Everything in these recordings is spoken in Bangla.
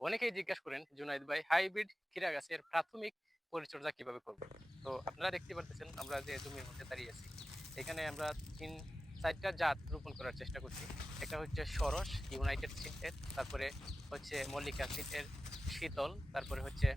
অনেকেই জিজ্ঞাসা করেন, জুনাইদ ভাই, হাইব্রিড ক্ষীরা গাছের প্রাথমিক পরিচর্যা কীভাবে করব? তো আপনারা দেখতে পারতেছেন, আমরা যে জমির মধ্যে দাঁড়িয়ে আছি, এখানে আমরা তিন, চারটা জাত রোপণ করার চেষ্টা করছি। একটা হচ্ছে সরস, ইউনাইটেড সিটের তারপরে হচ্ছে মল্লিকা সিটের শীতল, তারপরে হচ্ছে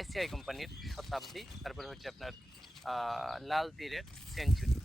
এসিআই কোম্পানির শতাব্দী, তারপরে হচ্ছে আপনার লাল তীরের সেঞ্চুরি।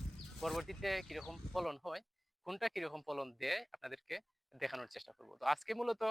পরবর্তীতে কীরকম ফলন হয়, কোনটা কীরকম ফলন দেয়, আপনাদেরকে দেখানোর চেষ্টা করব। তো আজকে মূলত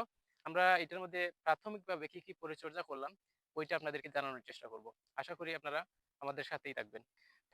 আমরা এটার মধ্যে প্রাথমিকভাবে কি কি পরিচর্যা করলাম, ওইটা আপনাদেরকে জানানোর চেষ্টা করব। আশা করি আপনারা আমাদের সাথেই থাকবেন।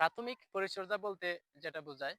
প্রাথমিক পরিচর্যা বলতে যেটা বোঝায়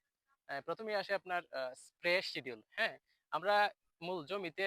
প্রথমে আসে আপনার স্প্রে শিডিউল। হ্যাঁ আমরা মূল জমিতে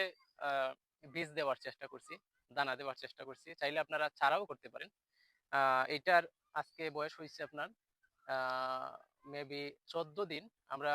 বীজ দেওয়ার চেষ্টা করছি, দানা দেওয়ার চেষ্টা করছি। চাইলে আপনারা ছাড়াও করতে পারেন। এটার আজকে বয়স হয়েছে আপনার মেবি চোদ্দ দিন। আমরা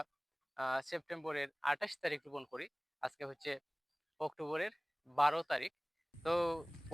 সেপ্টেম্বরের আঠাশ তারিখ রোপণ করি। আজকে হচ্ছে অক্টোবরের বারো তারিখ। তো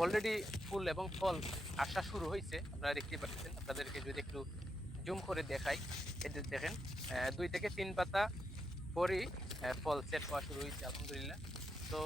অলরেডি ফুল এবং ফল আসা শুরু হয়েছে, আপনারা দেখতে পাচ্ছেন। আপনাদেরকে যদি একটু জুম করে দেখাই যে দেখেন দুই থেকে তিন পাতা পরই ফল সেট হওয়া শুরু হয়েছে, আলহামদুলিল্লাহ। তো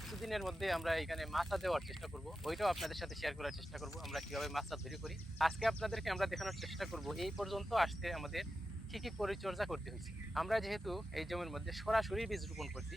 কিছুদিনের মধ্যে আমরা এখানে মাছা দেওয়ার চেষ্টা করব। ওইটাও আপনাদের সাথে শেয়ার করার চেষ্টা করব, আমরা কীভাবে মাছা তৈরি করি। আজকে আপনাদেরকে আমরা দেখানোর চেষ্টা করব, এই পর্যন্ত আসতে আমাদের কী কী পরিচর্যা করতে হয়েছে। আমরা যেহেতু এই জমির মধ্যে সরাসরি বীজ রোপণ করছি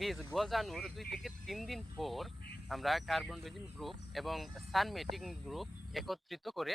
বীজ গজানোর দুই থেকে তিন দিন পর আমরা কার্বন ডোজিন গ্রুপ এবং সানমেটিং গ্রুপ একত্রিত করে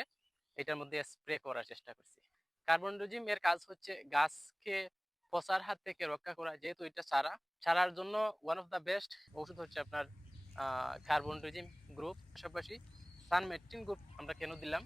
এটার মধ্যে স্প্রে করার চেষ্টা করছি। কার্বন ডোজিম এর কাজ হচ্ছে গাছকে পচার হাত থেকে রক্ষা করা, যেহেতু এটা চারা সারার জন্য ওয়ান অফ দ্য বেস্ট ওষুধ হচ্ছে আপনার কার্বন ডোজিম গ্রুপ পাশাপাশি সানমেটিন গ্রুপ আমরা কেন দিলাম?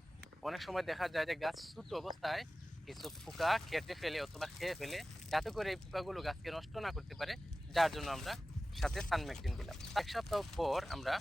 অনেক সময় দেখা যায় যে গাছ ছোট অবস্থায় কিছু পোকা কেটে ফেলে অথবা খেয়ে ফেলে, যাতে করে এই পোকাগুলো গাছকে নষ্ট না করতে পারে, যার জন্য আমরা সাথে সানমেকটিন দিলাম। এক সপ্তাহ পর আমরা,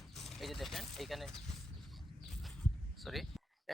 এই যে দেখেন, এইখানে সরি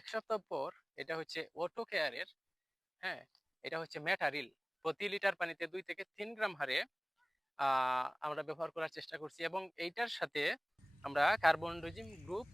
এক সপ্তাহ পর এটা হচ্ছে অটো কেয়ারের হ্যাঁ এটা হচ্ছে ম্যাটারিল প্রতি লিটার পানিতে দুই থেকে তিন গ্রাম হারে আমরা ব্যবহার করার চেষ্টা করছি এবং এইটার সাথে আমরা কার্বন ডোজিম গ্রুপ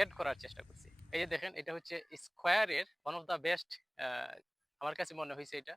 এড করার চেষ্টা করছি। এই যে দেখেন, এটা হচ্ছে স্কোয়ারের ওয়ান অফ দ্য বেস্ট আমার কাছে মনে হয়েছে এটা।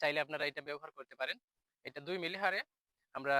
চাইলে আপনারা এটা ব্যবহার করতে পারেন। এটা দুই মিলি হারে আমরা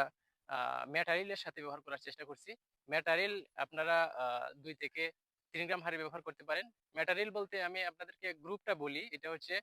ম্যাটারিলের সাথে ব্যবহার করার চেষ্টা করছি। ম্যাটারিল আপনারা দুই থেকে তিন গ্রাম হারে ব্যবহার করতে পারেন। ম্যাটারিল বলতে আমি আপনাদেরকে গ্রুপটা বলি। এটা হচ্ছে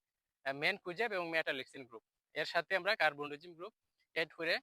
মেন কুজাব এবং মেটালিক্সিন গ্রুপ। এর সাথে আমরা কার্বনডোজিম গ্রুপ এড করে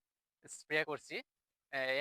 স্প্রে করছি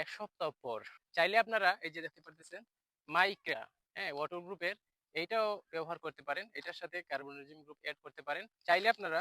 এক সপ্তাহ পর। চাইলে আপনারা, এই যে দেখতে পারতেছেন, মাইক্রা হ্যাঁ ওয়াটার গ্রুপের এইটাও ব্যবহার করতে পারেন। এটার সাথে কার্বনডোজিম গ্রুপ এড করতে পারেন। চাইলে আপনারা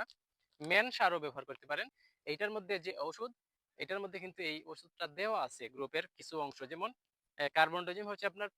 মেন সারও ব্যবহার করতে পারেন। এইটার মধ্যে যে ওষুধ এটার মধ্যে কিন্তু এই ওষুধটা দেওয়া আছে গ্রুপের কিছু অংশ। যেমন কার্বনডোজিম হচ্ছে আপনার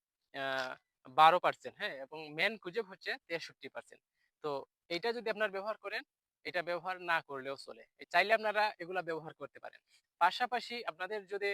বারো পার্সেন্ট হ্যাঁ? এবং মেন কুজেব হচ্ছে তেষট্টি পার্সেন্ট তো এইটা যদি আপনার ব্যবহার করেন, এটা ব্যবহার না করলেও চলে। চাইলে আপনারা এগুলা ব্যবহার করতে পারেন। পাশাপাশি আপনাদের যদি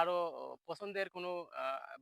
আরও পছন্দের কোনো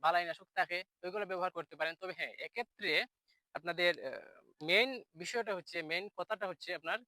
বালাইনাশক থাকে, ওইগুলো ব্যবহার করতে পারেন। তবে হ্যাঁ এক্ষেত্রে আপনাদের মেইন বিষয়টা হচ্ছে মেইন কথাটা হচ্ছে আপনার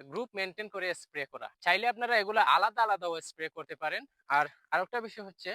গ্রুপ মেনটেন করে স্প্রে করা। চাইলে আপনারা এগুলো আলাদা আলাদাও স্প্রে করতে পারেন। আর আরেকটা বিষয় হচ্ছে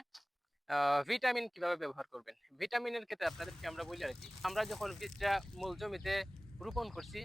ভিটামিন কীভাবে ব্যবহার করবেন? ভিটামিনের ক্ষেত্রে আপনাদেরকে আমরা বলে রাখি, আমরা যখন বীজটা মূল জমিতে রোপণ করছি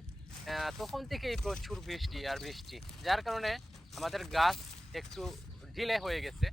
তখন থেকেই প্রচুর বৃষ্টি আর বৃষ্টি। যার কারণে আমাদের গাছ একটু ঢিলে হয়ে গেছে।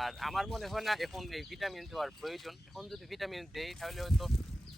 আর আমার মনে হয় না এখন এই ভিটামিন দেওয়ার প্রয়োজন। এখন যদি ভিটামিন দেই, তাহলে হয়তো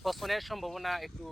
ফসলের সম্ভাবনা একটু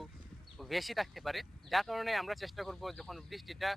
বেশি থাকতে পারে। যার কারণে আমরা চেষ্টা করব যখন বৃষ্টিটা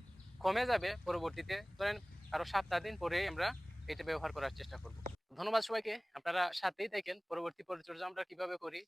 কমে যাবে পরবর্তীতে, ধরেন আরও সাত আট দিন পরে আমরা এটা ব্যবহার করার চেষ্টা করব। ধন্যবাদ সবাইকে। আপনারা সাথেই থাকেন। পরবর্তী পরিচর্যা আমরা কীভাবে করি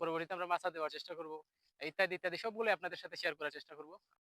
পরবর্তীতে আমরা মাছা দেওয়ার চেষ্টা করব, ইত্যাদি ইত্যাদি সবগুলো আপনাদের সাথে শেয়ার করার চেষ্টা করব।